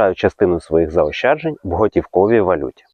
залишаю частину своїх заощаджень в готівковій валюті.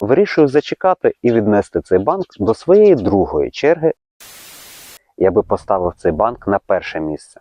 Вирішую зачекати і віднести цей банк до своєї другої черги. Я би поставив цей банк на перше місце.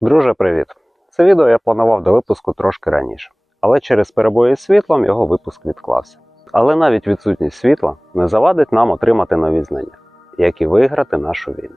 Друже, привіт! Це відео я планував до випуску трошки раніше, але через перебої з світлом його випуск відклався. Але навіть відсутність світла не завадить нам отримати нові знання, як і виграти нашу війну.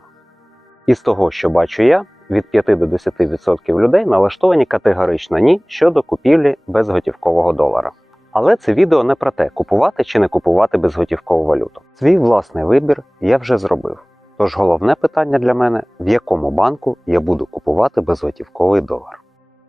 Із того, що бачу я, від 5 до 10% людей налаштовані категорично ні щодо купівлі безготівкового долара. Але це відео не про те, купувати чи не купувати безготівкову валюту. Свій власний вибір я вже зробив. Тож головне питання для мене в якому банку я буду купувати безготівковий долар.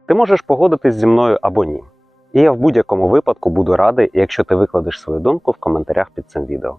Ти можеш погодитись зі мною або ні. І я в будь-якому випадку буду радий, якщо ти викладеш свою думку в коментарях під цим відео.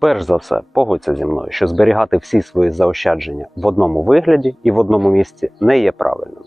Перш за все, погодься зі мною, що зберігати всі свої заощадження в одному вигляді і в одному місці не є правильним.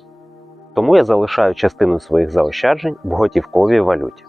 Тому я залишаю частину своїх заощаджень в готівковій валюті.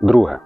Друге,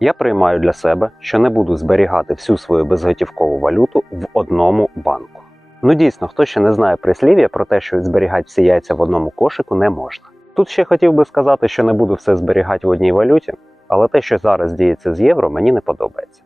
я приймаю для себе, що не буду зберігати всю свою безготівкову валюту в одному банку. Ну дійсно, хто ще не знає прислів'я про те, що зберігати всі яйця в одному кошику не можна. Тут ще хотів би сказати, що не буду все зберігати в одній валюті, але те, що зараз діється з євро, мені не подобається.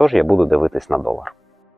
Тож я буду дивитись на долар.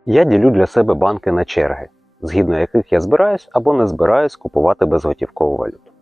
Я ділю для себе банки на черги, згідно яких я збираюсь або не збираюсь купувати безготівкову валюту.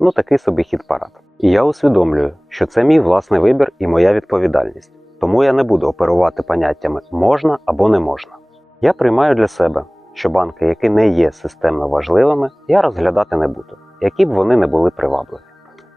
Ну такий собі хід парад. І я усвідомлюю, що це мій власний вибір і моя відповідальність, тому я не буду оперувати поняттями можна або не можна. Я приймаю для себе, що банки, які не є системно важливими, я розглядати не буду, які б вони не були привабливі.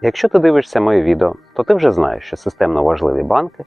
Якщо ти дивишся моє відео, то ти вже знаєш, що системно важливі банки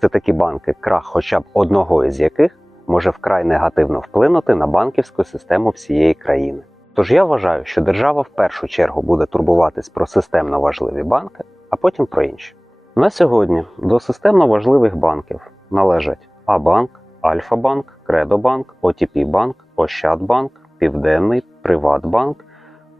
це такі банки, крах хоча б одного із яких може вкрай негативно вплинути на банківську систему всієї країни. Тож я вважаю, що держава в першу чергу буде турбуватись про системно важливі банки, а потім про інші. На сьогодні до системно важливих банків належать А-банк, Альфа-банк, Кредобанк, ОТП-банк, Ощадбанк, Південний, Приватбанк,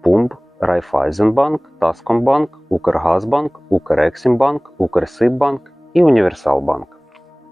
Пумб, Райфайзенбанк, Таскомбанк, Укргазбанк, Укрексімбанк, Укрсиббанк і Універсалбанк.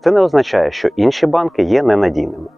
Це не означає, що інші банки є ненадійними.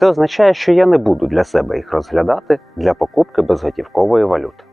Це означає, що я не буду для себе їх розглядати для покупки безготівкової валюти.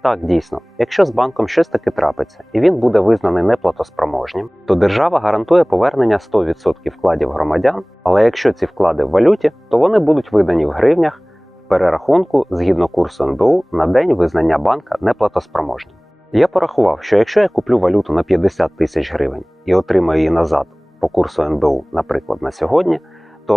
Так, дійсно, якщо з банком щось таки трапиться і він буде визнаний неплатоспроможнім, то держава гарантує повернення 100% вкладів громадян, але якщо ці вклади в валюті, то вони будуть видані в гривнях в перерахунку згідно курсу НБУ на день визнання банка неплатоспроможнім. Я порахував, що якщо я куплю валюту на 50 тисяч гривень і отримаю її назад по курсу НБУ, наприклад, на сьогодні, то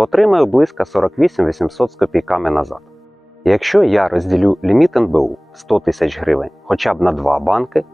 отримаю близько 48 800 з копійками назад. Якщо я розділю ліміт НБУ 100 тисяч гривень хоча б на два банки,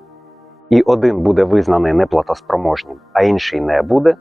і один буде визнаний неплатоспроможнім, а інший не буде,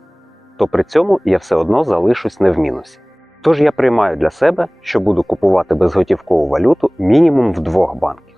то при цьому я все одно залишусь не в мінусі. Тож я приймаю для себе, що буду купувати безготівкову валюту мінімум в двох банків.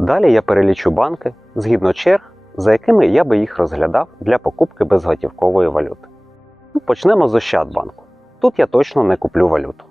Далі я перелічу банки згідно черг, за якими я би їх розглядав для покупки безготівкової валюти. Ну, почнемо з Ощадбанку. Тут я точно не куплю валюту.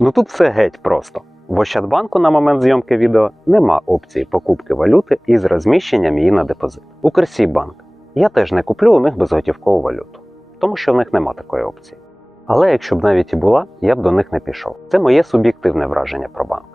Ну тут все геть просто. В Ощадбанку на момент зйомки відео нема опції покупки валюти із розміщенням її на депозит. Укрсібанк. Я теж не куплю у них безготівкову валюту, тому що в них нема такої опції. Але якщо б навіть і була, я б до них не пішов. Це моє суб'єктивне враження про банк.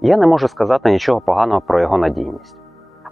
Я не можу сказати нічого поганого про його надійність.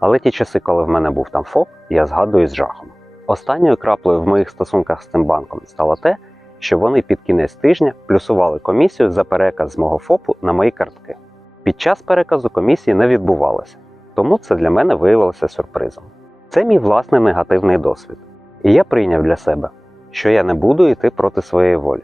Але ті часи, коли в мене був там ФОП, я згадую з жахом. Останньою краплею в моїх стосунках з цим банком стало те, що вони під кінець тижня плюсували комісію за переказ з мого ФОПу на мої картки. Під час переказу комісії не відбувалося, тому це для мене виявилося сюрпризом. Це мій власний негативний досвід. І я прийняв для себе, що я не буду йти проти своєї волі,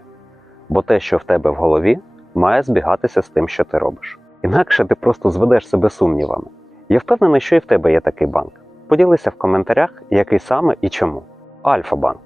бо те, що в тебе в голові, має збігатися з тим, що ти робиш. Інакше ти просто зведеш себе сумнівами. Я впевнений, що і в тебе є такий банк. Поділися в коментарях, який саме і чому. Альфа-банк.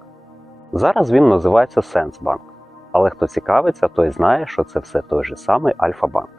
Зараз він називається Сенсбанк. Але хто цікавиться, той знає, що це все той же самий Альфа-банк.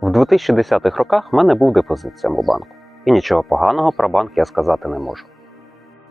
В 2010-х роках в мене був депозит в цьому банку, і нічого поганого про банк я сказати не можу.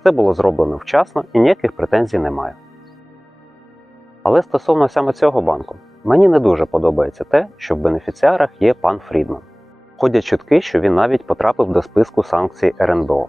Це було зроблено вчасно і ніяких претензій немає. Але стосовно саме цього банку, мені не дуже подобається те, що в бенефіціарах є пан Фрідман. Ходять чутки, що він навіть потрапив до списку санкцій РНБО.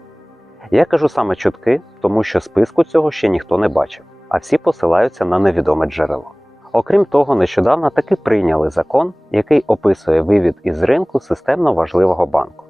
Я кажу саме чутки, тому що списку цього ще ніхто не бачив, а всі посилаються на невідоме джерело. Окрім того, нещодавно таки прийняли закон, який описує вивід із ринку системно важливого банку,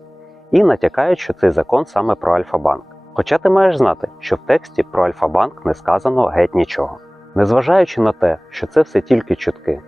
і натякають, що цей закон саме про Альфа-банк. Хоча ти маєш знати, що в тексті про Альфа-банк не сказано геть нічого. Незважаючи на те, що це все тільки чутки,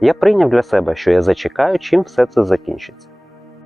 я прийняв для себе, що я зачекаю, чим все це закінчиться,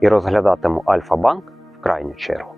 і розглядатиму Альфа-банк в крайню чергу.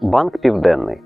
Банк Південний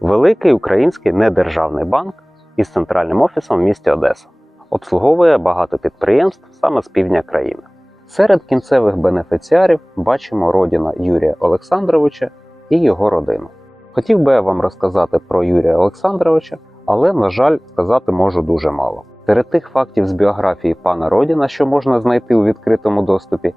великий український недержавний банк із центральним офісом в місті Одеса. Обслуговує багато підприємств саме з півдня країни. Серед кінцевих бенефіціарів бачимо родина Юрія Олександровича і його родину. Хотів би я вам розказати про Юрія Олександровича, але, на жаль, сказати можу дуже мало. Серед тих фактів з біографії пана Родіна, що можна знайти у відкритому доступі,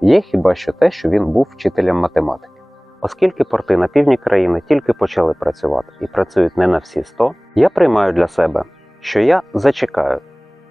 є хіба що те, що він був вчителем математики. Оскільки порти на півдні країни тільки почали працювати і працюють не на всі 100, я приймаю для себе, що я зачекаю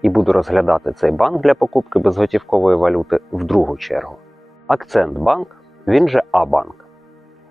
і буду розглядати цей банк для покупки безготівкової валюти в другу чергу. Акцент банк, він же А-банк.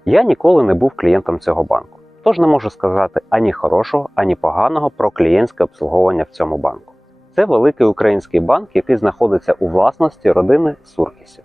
Я ніколи не був клієнтом цього банку, тож не можу сказати ані хорошого, ані поганого про клієнтське обслуговування в цьому банку. Це великий український банк, який знаходиться у власності родини Суркісів.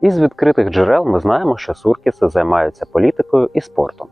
Із відкритих джерел ми знаємо, що Суркіси займаються політикою і спортом,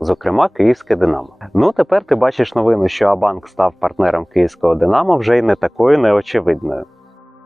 зокрема Київське Динамо. Ну тепер ти бачиш новину, що Абанк став партнером Київського Динамо вже й не такою неочевидною.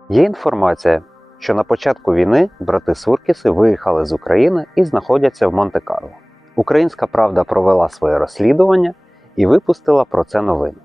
Є інформація, що на початку війни брати Суркіси виїхали з України і знаходяться в Монте-Карло. Українська правда провела своє розслідування і випустила про це новини.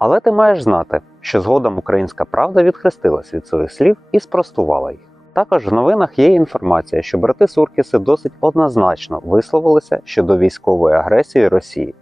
Але ти маєш знати, що згодом українська правда відхрестилась від своїх слів і спростувала їх. Також в новинах є інформація, що брати Суркіси досить однозначно висловилися щодо військової агресії Росії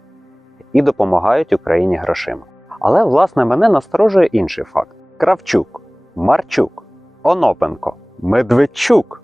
і допомагають Україні грошима. Але власне мене насторожує інший факт: Кравчук, Марчук, Онопенко, Медведчук,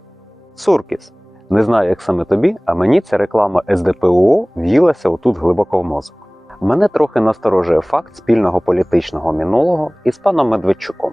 Суркіс. Не знаю, як саме тобі, а мені ця реклама СДПУО в'їлася отут глибоко в мозок. Мене трохи насторожує факт спільного політичного минулого із паном Медведчуком.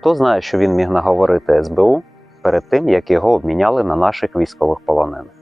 Хто знає, що він міг наговорити СБУ перед тим, як його обміняли на наших військових полонених.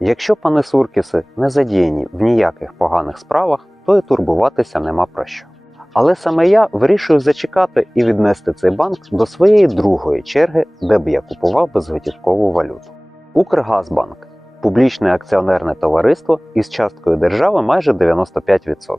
Якщо пани Суркіси не задіяні в ніяких поганих справах, то і турбуватися нема про що. Але саме я вирішую зачекати і віднести цей банк до своєї другої черги, де б я купував безготівкову валюту. Укргазбанк публічне акціонерне товариство із часткою держави майже 95%.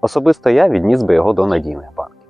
Особисто я відніс би його до надійних банків,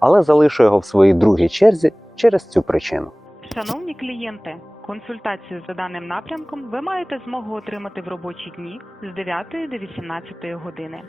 але залишу його в своїй другій черзі через цю причину. Шановні клієнти, консультацію за даним напрямком ви маєте змогу отримати в робочі дні з 9 до 18 години.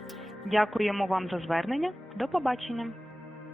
Дякуємо вам за звернення. До побачення.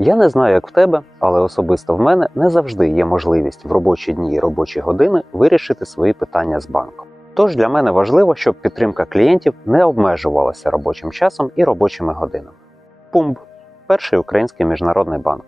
Я не знаю, як в тебе, але особисто в мене не завжди є можливість в робочі дні і робочі години вирішити свої питання з банком. Тож для мене важливо, щоб підтримка клієнтів не обмежувалася робочим часом і робочими годинами. Пумб перший український міжнародний банк.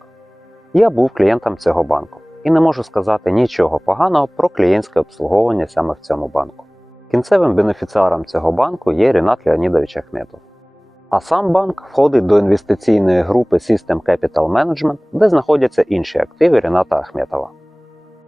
Я був клієнтом цього банку і не можу сказати нічого поганого про клієнтське обслуговування саме в цьому банку. Кінцевим бенефіціаром цього банку є Рінат Леонідович Ахметов. А сам банк входить до інвестиційної групи System Capital Management, де знаходяться інші активи Ріната Ахметова.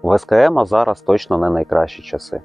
В СКМ зараз точно не найкращі часи.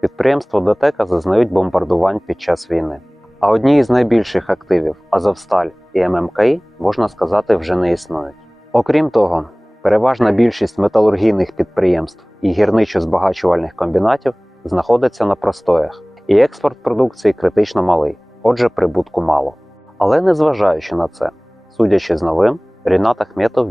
Підприємства ДТЕКа зазнають бомбардувань під час війни. А одні із найбільших активів Азовсталь і ММКІ, можна сказати, вже не існують. Окрім того, переважна більшість металургійних підприємств і гірничо-збагачувальних комбінатів знаходиться на простоях, і експорт продукції критично малий, отже, прибутку мало. Але незважаючи на це, судячи з новин, Рінат Ахметов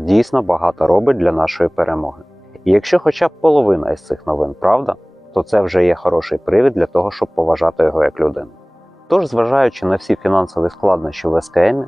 дійсно багато робить для нашої перемоги. І якщо хоча б половина із цих новин правда, то це вже є хороший привід для того, щоб поважати його як людину. Тож, зважаючи на всі фінансові складнощі в СКМ,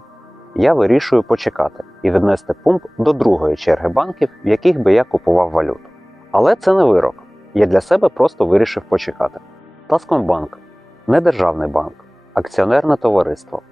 я вирішую почекати і віднести пумп до другої черги банків, в яких би я купував валюту. Але це не вирок. Я для себе просто вирішив почекати. Таскомбанк недержавний банк, акціонерне товариство.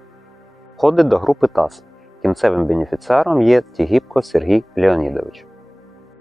Входить до групи ТАС. Кінцевим бенефіціаром є Тігіпко Сергій Леонідович.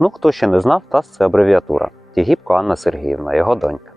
Ну, хто ще не знав, ТАС це абревіатура Тігіпко Анна Сергіївна, його донька.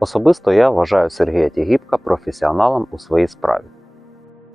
Особисто я вважаю Сергія Тігіпка професіоналом у своїй справі.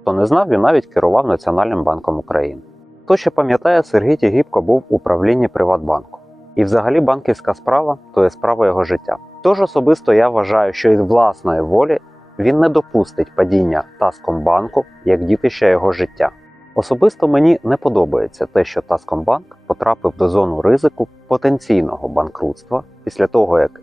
Хто не знав, він навіть керував Національним банком України. Хто ще пам'ятає, Сергій Тігіпко був в управлінні Приватбанку. І взагалі банківська справа то є справа його життя. Тож особисто я вважаю, що із власної волі він не допустить падіння Таскомбанку як дітища його життя. Особисто мені не подобається те, що Таскомбанк потрапив до зону ризику потенційного банкрутства після того, як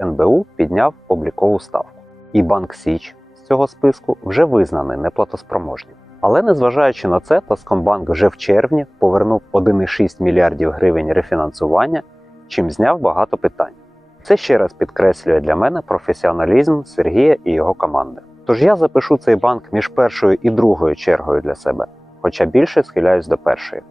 НБУ підняв облікову ставку. І банк Січ з цього списку вже визнаний неплатоспроможним. Але незважаючи на це, Таскомбанк вже в червні повернув 1,6 мільярдів гривень рефінансування, чим зняв багато питань. Це ще раз підкреслює для мене професіоналізм Сергія і його команди. Тож я запишу цей банк між першою і другою чергою для себе, хоча більше схиляюсь до першої.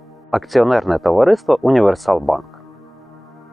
Акціонерне товариство Універсалбанк.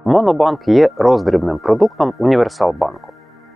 Монобанк є роздрібним продуктом Універсалбанку.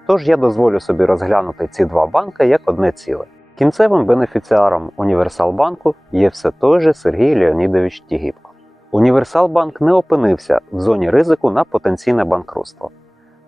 Тож я дозволю собі розглянути ці два банки як одне ціле. Кінцевим бенефіціаром Універсалбанку є все той же Сергій Леонідович Тігіпко. Універсалбанк не опинився в зоні ризику на потенційне банкрутство.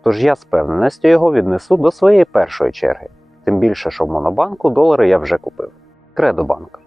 Тож я з певненістю його віднесу до своєї першої черги, тим більше, що в Монобанку долари я вже купив. Кредобанк.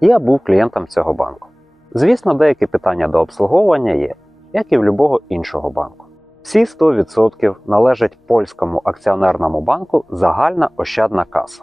Я був клієнтом цього банку. Звісно, деякі питання до обслуговування є, як і в любого іншого банку. Всі 100% належать польському акціонерному банку загальна ощадна каса.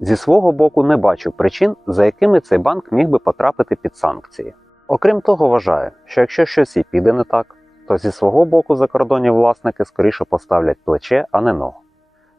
Зі свого боку не бачу причин, за якими цей банк міг би потрапити під санкції. Окрім того, вважаю, що якщо щось і піде не так, то зі свого боку закордонні власники скоріше поставлять плече, а не ногу.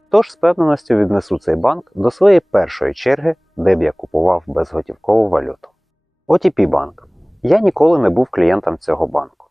Тож з певненістю віднесу цей банк до своєї першої черги, де б я купував безготівкову валюту. OTP банк. Я ніколи не був клієнтом цього банку.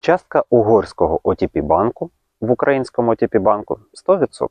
Частка угорського OTP банку в українському OTP банку 100%.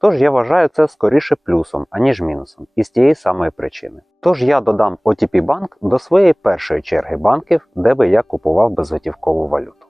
Тож я вважаю це скоріше плюсом, аніж мінусом, і з тієї самої причини. Тож я додам OTP банк до своєї першої черги банків, де би я купував безготівкову валюту.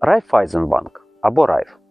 Райфайзенбанк або Райф.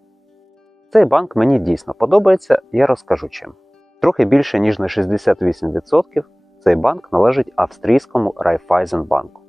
Цей банк мені дійсно подобається, я розкажу чим. Трохи більше ніж на 68% цей банк належить австрійському Райфайзенбанку.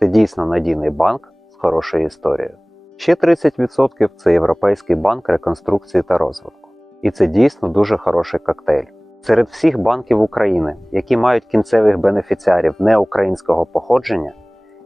Це дійсно надійний банк з хорошою історією. Ще 30% це Європейський банк реконструкції та розвитку. І це дійсно дуже хороший коктейль. Серед всіх банків України, які мають кінцевих бенефіціарів неукраїнського походження,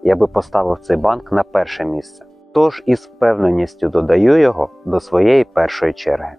я би поставив цей банк на перше місце. Тож із впевненістю додаю його до своєї першої черги.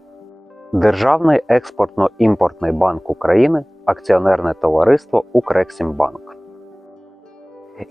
Державний експортно-імпортний банк України акціонерне товариство Укрексімбанк.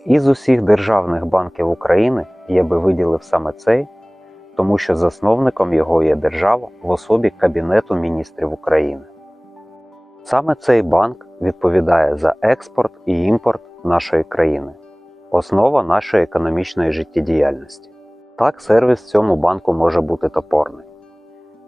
Із усіх державних банків України я би виділив саме цей, тому що засновником його є держава в особі Кабінету міністрів України. Саме цей банк відповідає за експорт і імпорт нашої країни, основа нашої економічної життєдіяльності. Так, сервіс цьому банку може бути топорний.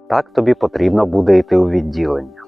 Так тобі потрібно буде йти у відділення.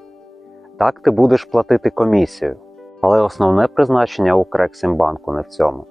Так ти будеш платити комісію. Але основне призначення Укрексімбанку не в цьому.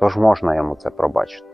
Тож можна йому це пробачити.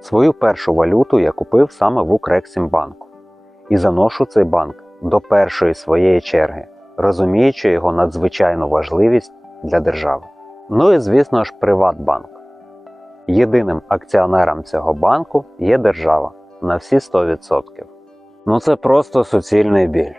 Свою першу валюту я купив саме в Укрексімбанку і заношу цей банк до першої своєї черги, розуміючи його надзвичайну важливість для держави. Ну і звісно ж, Приватбанк. Єдиним акціонером цього банку є держава на всі 100%. Ну це просто суцільний біль.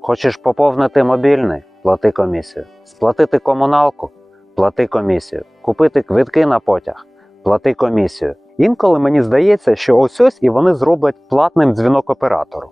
Хочеш поповнити мобільний? Плати комісію. Сплатити комуналку? Плати комісію. Купити квитки на потяг? Плати комісію. Інколи мені здається, що ось ось і вони зроблять платним дзвінок оператору.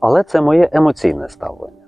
Але це моє емоційне ставлення.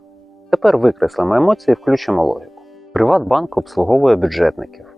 Тепер викреслимо емоції і включимо логіку. Приватбанк обслуговує бюджетників,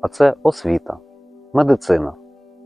а це освіта, медицина,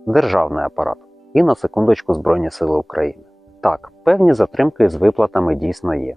державний апарат і на секундочку Збройні Сили України. Так, певні затримки з виплатами дійсно є.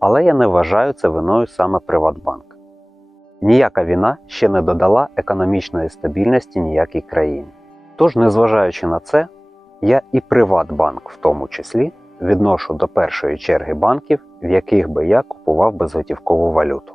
Але я не вважаю це виною саме Приватбанк. Ніяка війна ще не додала економічної стабільності ніякій країні. Тож, незважаючи на це, я і Приватбанк в тому числі відношу до першої черги банків, в яких би я купував безготівкову валюту.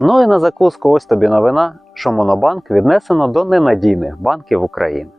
Ну і на закуску ось тобі новина, що Монобанк віднесено до ненадійних банків України.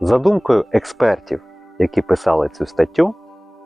За думкою експертів, які писали цю статтю,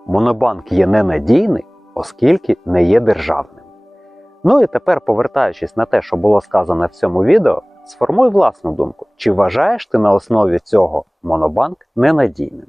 Монобанк є ненадійний, оскільки не є державним. Ну і тепер, повертаючись на те, що було сказано в цьому відео, сформуй власну думку, чи вважаєш ти на основі цього Монобанк ненадійним?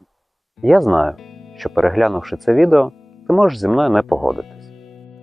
Я знаю, що переглянувши це відео, ти можеш зі мною не погодитись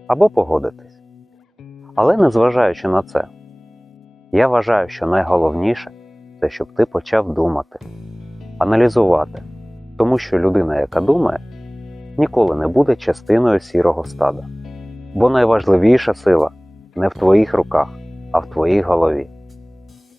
або погодитись. Але незважаючи на це, я вважаю, що найголовніше це щоб ти почав думати, аналізувати, тому що людина, яка думає, ніколи не буде частиною сірого стада. Бо найважливіша сила не в твоїх руках, а в твоїй голові.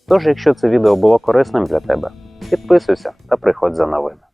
Тож, якщо це відео було корисним для тебе, підписуйся та приходь за новини.